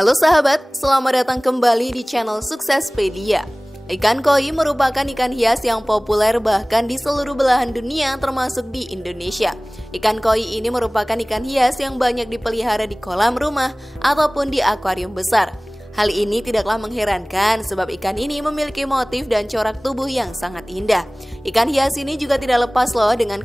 Halo sahabat, selamat datang kembali di channel Suksespedia. Ikan koi merupakan ikan hias yang populer bahkan di seluruh belahan dunia termasuk di Indonesia. Ikan koi ini merupakan ikan hias yang banyak dipelihara di kolam rumah ataupun di akuarium besar. Hal ini tidaklah mengherankan sebab ikan ini memiliki motif dan corak tubuh yang sangat indah. Ikan hias ini juga tidak lepas loh dengan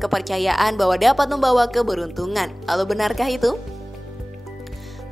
kepercayaan bahwa dapat membawa keberuntungan. Lalu benarkah itu?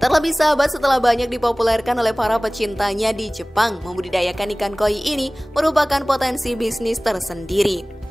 Terlebih sahabat setelah banyak dipopulerkan oleh para pecintanya di Jepang, membudidayakan ikan koi ini merupakan potensi bisnis tersendiri.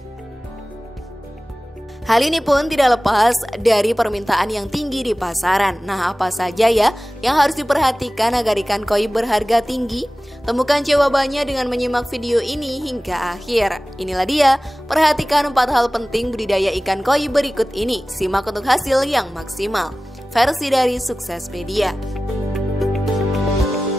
Hal ini pun tidak lepas dari permintaan yang tinggi di pasaran. Nah, apa saja ya yang harus diperhatikan agar ikan koi berharga tinggi? Temukan jawabannya dengan menyimak video ini hingga akhir. Inilah dia, perhatikan empat hal penting budidaya ikan koi berikut ini. Simak untuk hasil yang maksimal versi dari Sukses Media.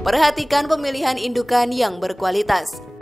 Perhatikan pemilihan indukan yang berkualitas.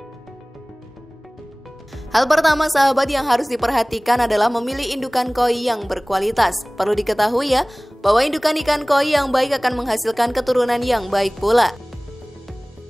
Hal pertama sahabat yang harus diperhatikan adalah memilih indukan koi yang berkualitas. Perlu diketahui ya, bahwa indukan ikan koi yang baik akan menghasilkan keturunan yang baik pula.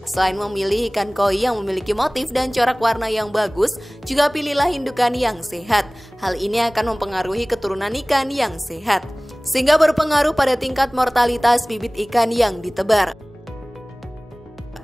Selain memilih ikan koi yang memiliki motif dan corak warna yang bagus, juga pilihlah indukan yang sehat. Hal ini akan mempengaruhi keturunan ikan yang sehat, sehingga berpengaruh pada tingkat mortalitas bibit ikan yang ditebar.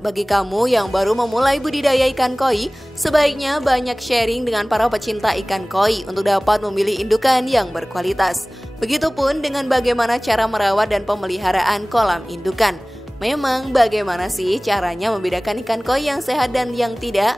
Bagi kamu yang baru memulai budidaya ikan koi, sebaiknya banyak sharing dengan para pecinta ikan koi untuk dapat memilih indukan yang berkualitas. Begitupun dengan bagaimana cara merawat dan pemeliharaan kolam indukan. Memang bagaimana sih caranya membedakan ikan koi yang sehat dan yang tidak?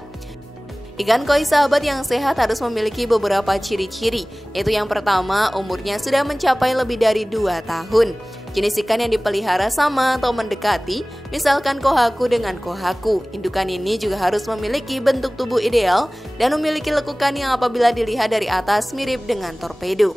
Ikan koi sahabat yang sehat harus memiliki beberapa ciri-ciri, yaitu yang pertama umurnya sudah mencapai lebih dari 2 tahun. Jenis ikan yang dipelihara sama atau mendekati, misalkan kohaku dengan kohaku. Indukan ini juga harus memiliki bentuk tubuh ideal dan memiliki lekukan yang apabila dilihat dari atas mirip dengan torpedo.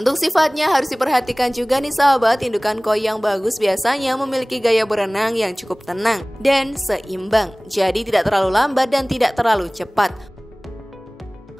Untuk sifatnya harus diperhatikan juga nih sahabat, indukan koi yang bagus biasanya memiliki gaya berenang yang cukup tenang dan seimbang. Jadi tidak terlalu lambat dan tidak terlalu cepat.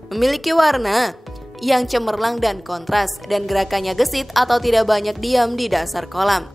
Memiliki warna yang cemerlang dan kontras dan gerakannya gesit atau tidak banyak diam di dasar kolam.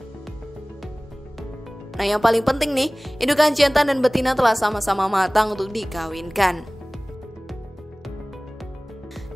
Nah yang paling penting nih, indukan jantan dan betina telah sama-sama matang untuk dikawinkan.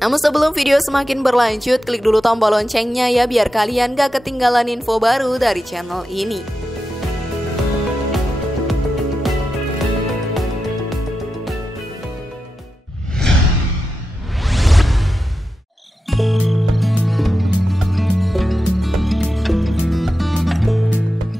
Namun sebelum video semakin berlanjut, klik dulu tombol loncengnya ya biar kalian gak ketinggalan info baru dari channel ini.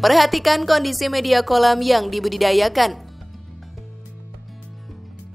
Perhatikan kondisi media kolam yang dibudidayakan.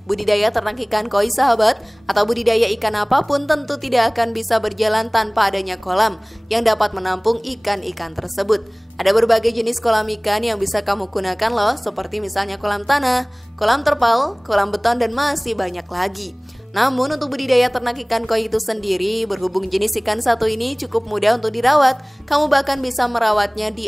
Budidaya ternak ikan koi sahabat atau budidaya ikan apa pun tentu tidak akan bisa berjalan tanpa adanya kolam yang dapat menampung ikan-ikan tersebut. Ada berbagai jenis kolam ikan yang bisa kamu gunakan loh, seperti misalnya kolam tanah, kolam terpal, kolam beton, dan masih banyak lagi. Namun untuk budidaya ternak ikan koi itu sendiri, berhubung jenis ikan satu ini cukup mudah untuk dirawat, kamu bahkan bisa merawatnya di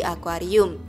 akuarium.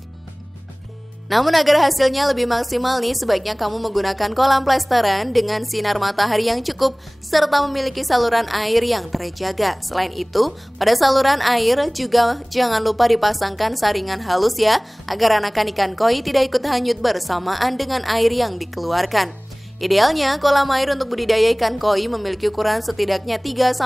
Namun agar hasilnya lebih maksimal nih, sebaiknya kamu menggunakan kolam plesteran dengan sinar matahari yang cukup serta memiliki saluran air yang terjaga. Selain itu, pada saluran air juga jangan lupa dipasangkan saringan halus ya, agar anakan ikan koi tidak ikut hanyut bersamaan dengan air yang dikeluarkan. Idealnya, kolam air untuk budidaya ikan koi memiliki ukuran setidaknya 3-6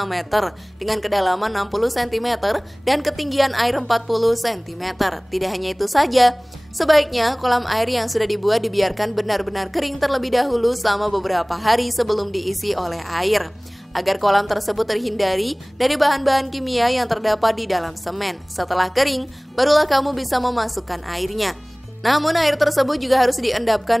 meter dengan kedalaman 60 cm dan ketinggian air 40 cm. Tidak hanya itu saja, sebaiknya kolam air yang sudah dibuat dibiarkan benar-benar kering terlebih dahulu selama beberapa hari sebelum diisi oleh air agar kolam tersebut terhindari dari bahan-bahan kimia yang terdapat di dalam semen. Setelah kering, barulah kamu bisa memasukkan airnya. Namun air tersebut juga harus diendapkan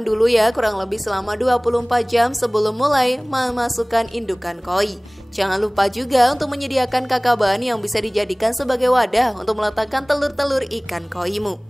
dulu ya kurang lebih selama 24 jam sebelum mulai memasukkan indukan koi. Jangan lupa juga untuk menyediakan kakaban yang bisa dijadikan sebagai wadah untuk meletakkan telur-telur ikan koimu.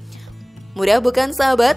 Mudah bukan sahabat?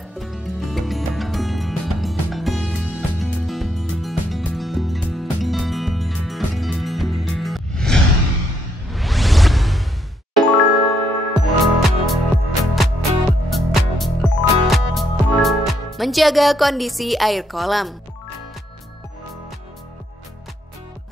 Menjaga kondisi air kolam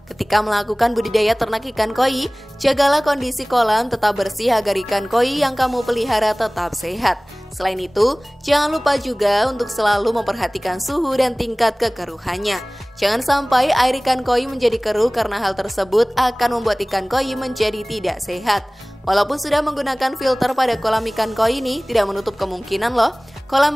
Ketika melakukan budidaya ternak ikan koi, jagalah kondisi kolam tetap bersih agar ikan koi yang kamu pelihara tetap sehat. Selain itu, jangan lupa juga untuk selalu memperhatikan suhu dan tingkat kekeruhannya. Jangan sampai air ikan koi menjadi keruh karena hal tersebut akan membuat ikan koi menjadi tidak sehat. Walaupun sudah menggunakan filter pada kolam ikan koi ini, tidak menutup kemungkinan loh kolam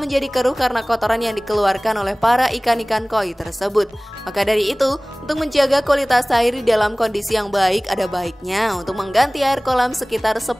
menjadi keruh karena kotoran yang dikeluarkan oleh para ikan-ikan koi tersebut. Maka dari itu, untuk menjaga kualitas air di dalam kondisi yang baik ada baiknya untuk mengganti air kolam sekitar 10%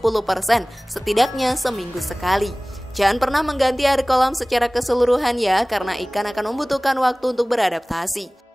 setidaknya seminggu sekali. Jangan pernah mengganti air kolam secara keseluruhan ya karena ikan akan membutuhkan waktu untuk beradaptasi.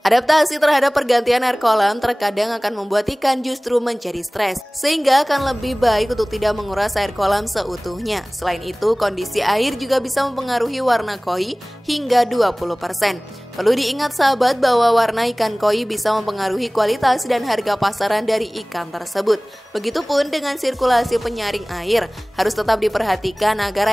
Adaptasi terhadap pergantian air kolam terkadang akan membuat ikan justru menjadi stres, sehingga akan lebih baik untuk tidak menguras air kolam seutuhnya. Selain itu, kondisi air juga bisa mempengaruhi warna koi hingga 20%. Perlu diingat sahabat bahwa warna ikan koi bisa mempengaruhi kualitas dan harga pasaran dari ikan tersebut. Begitupun dengan sirkulasi penyaring air, harus tetap diperhatikan agar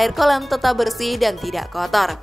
air kolam tetap bersih dan tidak kotor.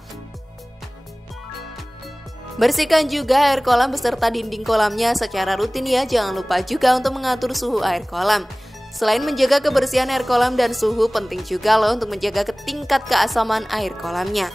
Bersihkan juga air kolam beserta dinding kolamnya secara rutin ya. Jangan lupa juga untuk mengatur suhu air kolam. Selain menjaga kebersihan air kolam dan suhu, penting juga loh untuk menjaga tingkat keasaman air kolamnya.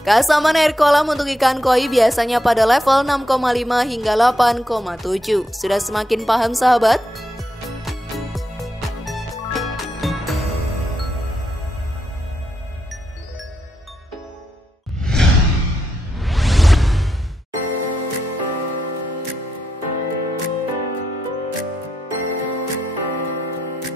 Keasaman air kolam untuk ikan koi biasanya pada level 6,5 hingga 8,7. Sudah semakin paham sahabat?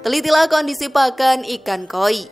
Telitilah kondisi pakan ikan koi.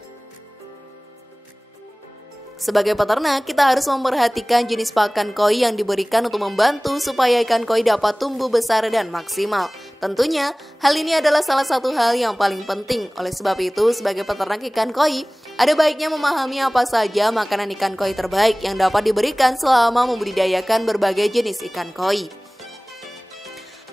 Sebagai peternak, kita harus memperhatikan jenis pakan koi yang diberikan untuk membantu supaya ikan koi dapat tumbuh besar dan maksimal. Tentunya, hal ini adalah salah satu hal yang paling penting. Oleh sebab itu, sebagai peternak ikan koi, ada baiknya memahami apa saja makanan ikan koi terbaik yang dapat diberikan selama membudidayakan berbagai jenis ikan koi.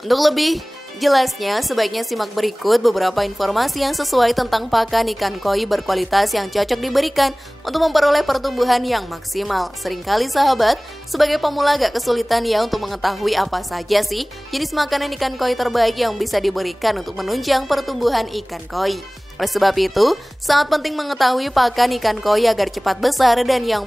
Untuk lebih Jelasnya, sebaiknya simak berikut beberapa informasi yang sesuai tentang pakan ikan koi berkualitas yang cocok diberikan untuk memperoleh pertumbuhan yang maksimal. Seringkali sahabat, sebagai pemula agak kesulitan ya untuk mengetahui apa saja sih jenis makanan ikan koi terbaik yang bisa diberikan untuk menunjang pertumbuhan ikan koi. Oleh sebab itu, sangat penting mengetahui pakan ikan koi agar cepat besar dan yang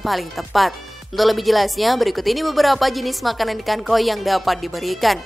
paling tepat. Untuk lebih jelasnya, berikut ini beberapa jenis makanan ikan koi yang dapat diberikan.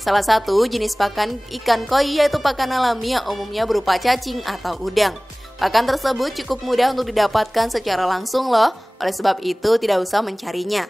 Salah satu jenis pakan ikan koi yaitu pakan alami yang umumnya berupa cacing atau udang. Pakan tersebut cukup mudah untuk didapatkan secara langsung loh, oleh sebab itu tidak usah mencarinya.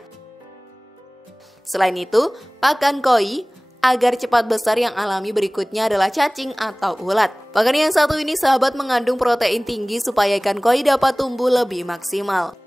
Selain itu, pakan koi agar cepat besar yang alami berikutnya adalah cacing atau ulat. Pakan yang satu ini sahabat mengandung protein tinggi supaya ikan koi dapat tumbuh lebih maksimal.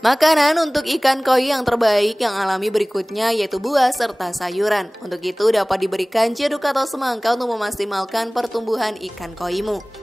Makanan untuk ikan koi yang terbaik yang alami berikutnya yaitu buah serta sayuran. Untuk itu dapat diberikan jeruk atau semangka untuk memaksimalkan pertumbuhan ikan koimu.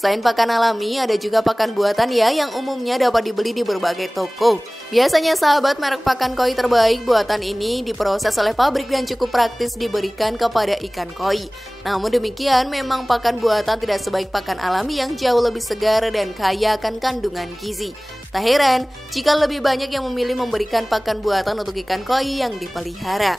Selain pakan alami, ada juga pakan buatan ya yang umumnya dapat dibeli di berbagai toko. Biasanya sahabat merek pakan koi terbaik buatan ini diproses oleh pabrik dan cukup praktis diberikan kepada ikan koi. Namun demikian, memang pakan buatan tidak sebaik pakan alami yang jauh lebih segar dan kaya akan kandungan gizi. Tak heran jika lebih banyak yang memilih memberikan pakan buatan untuk ikan koi yang dipelihara.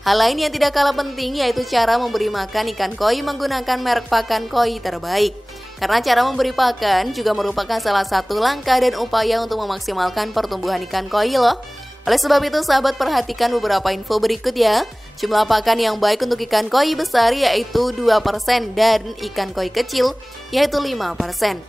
Hal lain yang tidak kalah penting yaitu cara memberi makan ikan koi menggunakan merek pakan koi terbaik. Karena cara memberi pakan juga merupakan salah satu langkah dan upaya untuk memaksimalkan pertumbuhan ikan koi loh. Oleh sebab itu sahabat perhatikan beberapa info berikut ya. Jumlah pakan yang baik untuk ikan koi besar yaitu 2% dan ikan koi kecil yaitu 5%.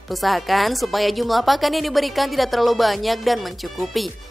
Usahakan supaya jumlah pakan yang diberikan tidak terlalu banyak dan mencukupi.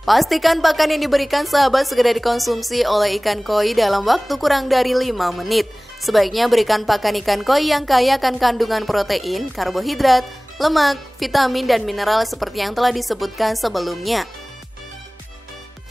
Pastikan pakan yang diberikan sahabat segera dikonsumsi oleh ikan koi dalam waktu kurang dari 5 menit. Sebaiknya berikan pakan ikan koi yang kaya akan kandungan protein, karbohidrat, lemak, vitamin, dan mineral seperti yang telah disebutkan sebelumnya.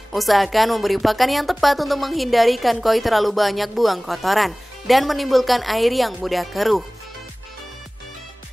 Usahakan memberi pakan yang tepat untuk menghindari ikan koi terlalu banyak buang kotoran dan menimbulkan air yang mudah keruh.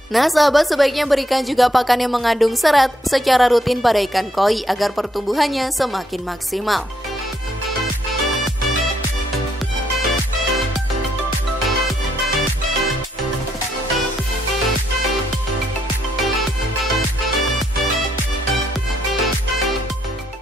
Nah sahabat sebaiknya berikan juga pakan yang mengandung serat secara rutin pada ikan koi agar pertumbuhannya semakin maksimal.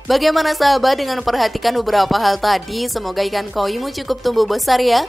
Bagaimana sahabat dengan perhatikan beberapa hal tadi? Semoga ikan koimu cukup tumbuh besar ya.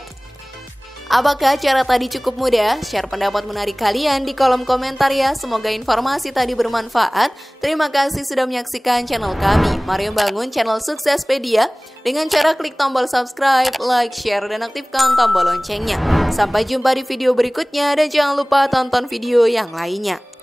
Apakah cara tadi cukup mudah? Share pendapat menarik kalian di kolom komentar ya. Semoga informasi tadi bermanfaat. Terima kasih sudah menyaksikan channel kami. Mari membangun channel Suksespedia dengan cara klik tombol subscribe, like, share, dan aktifkan tombol loncengnya. Sampai jumpa di video berikutnya dan jangan lupa tonton video yang lainnya.